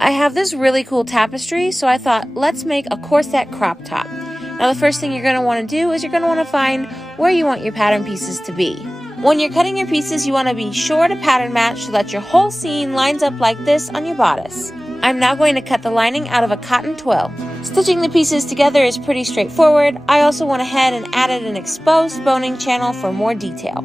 I have this really cool tapestry, so I thought let's make a corset crop top. Now the first thing you're going to want to do is you're going to want to find where you want your pattern pieces to be. When you're cutting your pieces, you want to be sure to pattern match so that your whole seam lines up like this on your bodice. I'm now going to cut the lining out of a cotton twill. Stitching the pieces together is pretty straightforward. I also went ahead and added an exposed boning channel for more detail.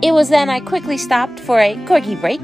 It was then I quickly stopped for a corgi break.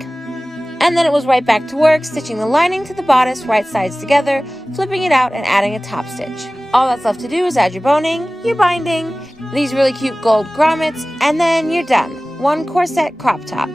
And then it was right back to work, stitching the lining to the bodice right sides together, flipping it out and adding a top stitch. All that's left to do is add your boning, your binding, these really cute gold grommets, and then you're done. One corset crop top.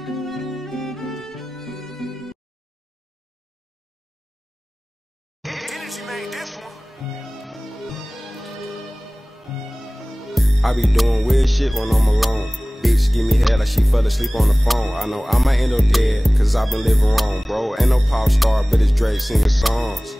Fell asleep on the phone. I know I might end up dead, cause I've been living wrong, bro. Ain't no pop star, but it's Drake singing songs.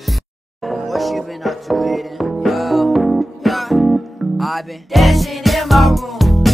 What you been up to, Aiden? Yo, yeah. I've been dancing in my room,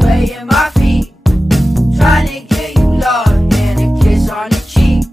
swaying my feet, trying to get you love and a kiss on the cheek.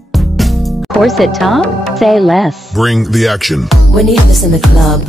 Corset top? Say less. Bring the action. When you have this in the club,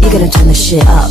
you're gonna turn the shit up.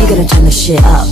You're gonna turn the shit up.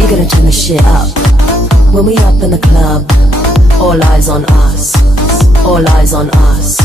You're gonna turn the shit up. When we up in the club, all eyes on us. All eyes on us.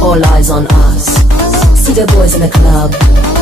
All eyes on us. See the boys in the club.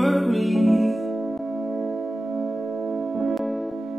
Worry.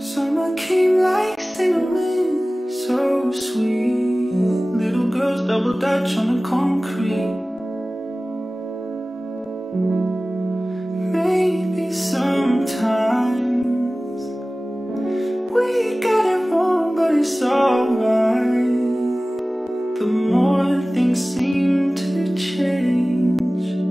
Summer came like cinnamon, so sweet. Little girls double dutch on the concrete.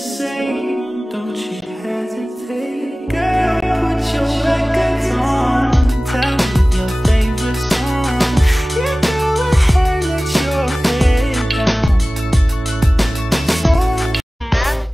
Same. Don't you hesitate, girl. Put your records on. Tell me your favorite song. Yeah, go ahead, let your head down.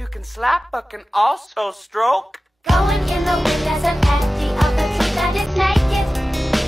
You can slap, but can also stroke. Going in the wind as an empty of the truth that is naked.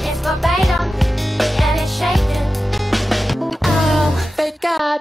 It's verbatim and it's shaking. Oh, thank God.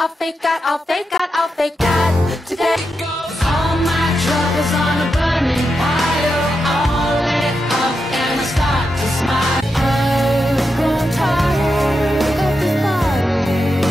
I'll fake God, I'll fake God, I'll fake God today. All my troubles on a burning pyre, all lit up, and I start to smile. I've grown tired of this body.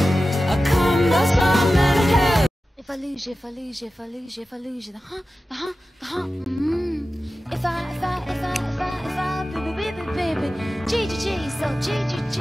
I come thus far, man, hell. If I lose you, if I lose you, if I lose you, if I lose you, the huh, the huh, the huh, mmm. If I, if I, if I, if I, if I, baby, baby, baby, G, G, G, so G, G, G,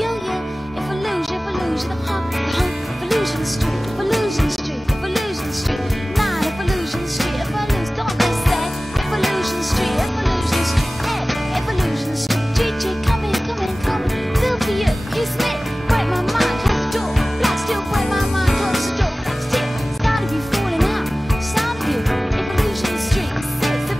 yo, yo. If I lose you, if I lose you, the huh, the huh,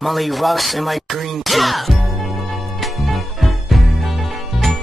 Molly rocks in my green tea.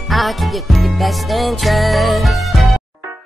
I keep your, your best interest.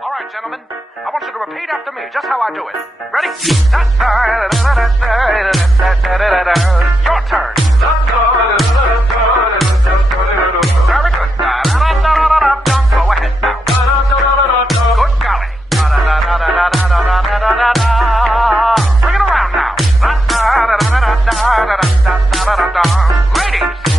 All right, gentlemen. I want you to repeat after me, just how I do it. Ready? Your turn.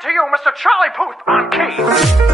To you Mr. Charlie Puth on keys.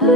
Watch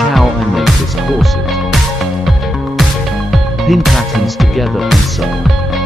how I make this corset. Pin patterns together and sew.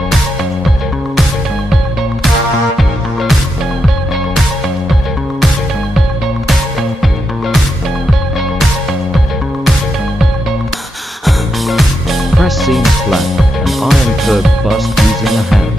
Flat and iron curved bust using a hand.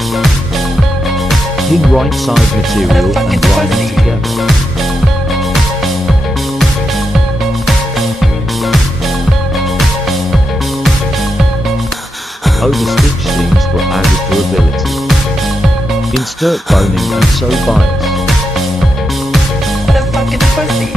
Pin right side material and lining together. Overstitch seams for added durability. Insert boning and sew bias. What a fucking pussy.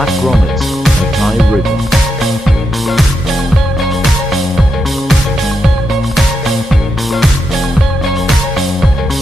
Add grommets and tie ribbon.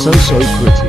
So so pretty.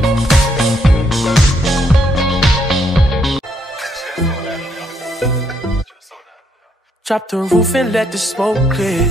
Drop the roof and let the smoke clear.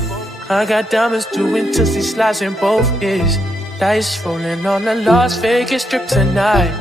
I got diamonds doing Toosie Slides in both ears. Dice rolling on the Las Vegas strip tonight.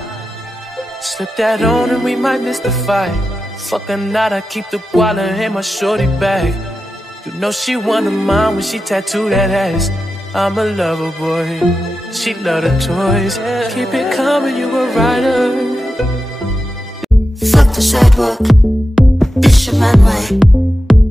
Slip that on and we might miss the fight. Fuck a night, I keep the wallet in my shorty bag. You know she one of mine when she tattooed that ass. I'm a lover boy. She love the toys. Keep it coming, you a rider. Fuck the sidewalk, it's your runway.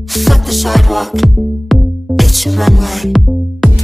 Fuck the sidewalk, it's your runway.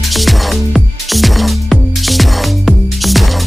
Strap, strap, strap, strap,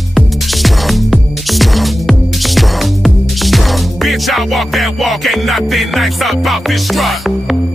strap, strap, strap, strap. Bitch, I walk that walk, ain't nothing nice about this strut.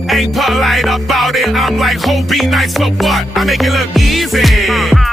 Ain't polite about it, I'm like, ho, be nice for what? I make it look easy,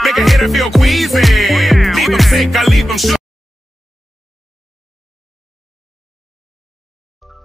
make a hitter feel queasy. Leave them sick, I leave shook.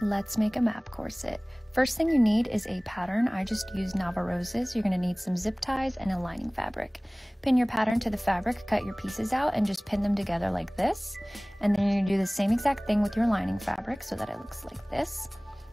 Let's make a map corset. First thing you need is a pattern. I just used Nava Roses. You're gonna need some zip ties and a lining fabric. Pin your pattern to the fabric, cut your pieces out, and just pin them together like this. And then you're gonna do the same exact thing with your lining fabric so that it looks like this.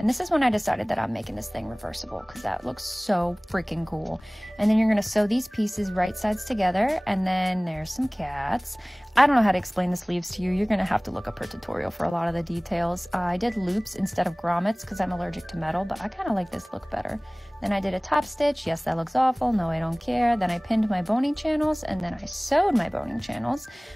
And this is when I decided that I'm making this thing reversible because that looks so freaking cool. And then you're gonna sew these pieces right sides together and then there's some cats. I don't know how to explain the sleeves to you. You're gonna have to look up her tutorial for a lot of the details. Uh, I did loops instead of grommets because I'm allergic to metal, but I kind of like this look better. Then I did a top stitch. Yes, that looks awful. No, I don't care. Then I pinned my boning channels and then I sewed my boning channels,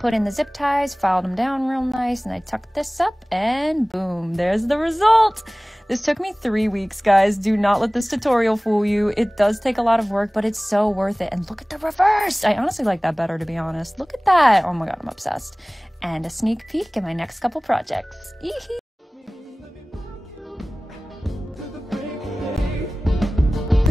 put in the zip ties, filed them down real nice, and I tucked this up and boom, there's the result. This took me three weeks, guys. Do not let this tutorial fool you. It does take a lot of work, but it's so worth it. And look at the reverse. I honestly like that better, to be honest. Look at that. Oh my God, I'm obsessed. And a sneak peek at my next couple projects. Yee-hee.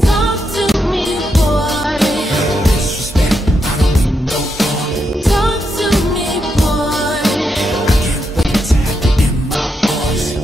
Talk to me, boy. Talk to me, boy.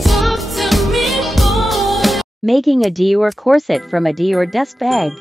Talk to me, boy. Making a Dior corset from a Dior dust bag.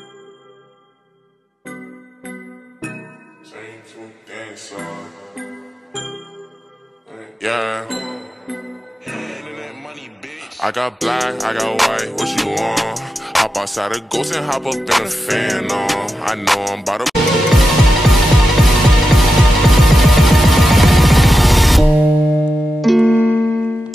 Yeah. I got black, I got white, what you want? Hop outside a ghost and hop up in a Phantom. I know I'm about to.